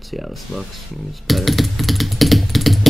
See how this looks. Maybe it's better.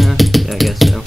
Yeah, yeah, I guess so.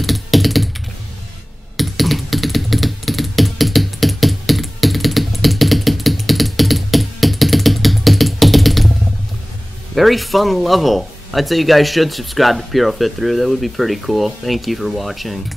Very fun level. I'd say you guys should subscribe to PureL 5th Root. That would be pretty cool. Thank you for watching.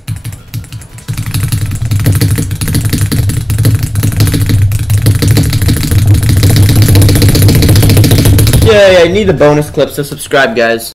Yeah, yeah, I need the bonus clips, so subscribe, guys.